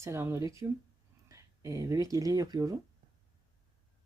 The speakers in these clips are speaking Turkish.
Selamünaleyküm. Ee, bebek yeleği yapıyorum.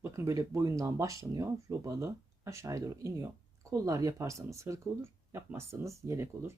Bakın böyle boyundan başlanıyor. Robalı aşağıya doğru iniyor. Kollar yaparsanız hırka olur. Yapmazsanız yelek olur.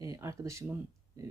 Ee, arkadaşımın e,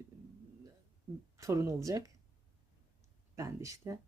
torunu olacak. Ben de işte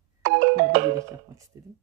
orada yelek yapmak istedim.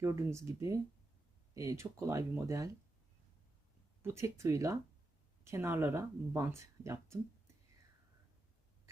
Gördüğünüz gibi e, çok kolay bir model. Bu tek tığla kenarlara bant yaptım.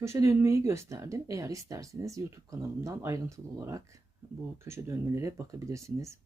Köşe dönmeyi gösterdim. Eğer isterseniz YouTube kanalımdan ayrıntılı olarak bu köşe dönmelere bakabilirsiniz.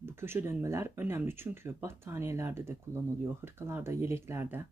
Bu köşe dönmeler önemli çünkü battaniyelerde de kullanılıyor, hırkalarda, yeleklerde.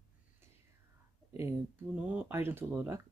Ee, bunu ayrıntılı olarak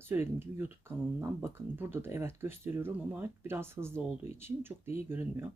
söylediğim gibi YouTube kanalından bakın. Burada da evet gösteriyorum ama biraz hızlı olduğu için çok da iyi görünmüyor.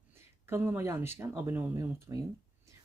Kanalıma gelmişken abone olmayı unutmayın.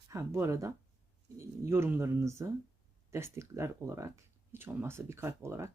Ha bu arada yorumlarınızı destekler olarak hiç olmazsa bir kalp olarak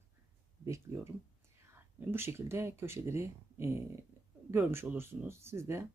bekliyorum. Bu şekilde köşeleri e, görmüş olursunuz. Siz de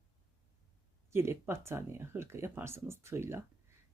yelek, battaniye, hırka yaparsanız tığla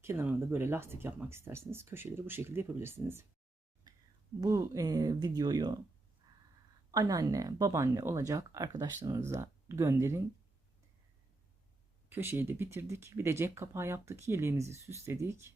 kenarına da böyle lastik yapmak isterseniz köşeleri bu şekilde yapabilirsiniz. Bu e, videoyu anneanne, babaanne olacak arkadaşlarınıza gönderin. Köşeyi de bitirdik. Bir de cep kapağı yaptık. Yeleğimizi süsledik.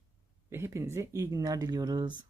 Ve hepinize iyi günler diliyoruz.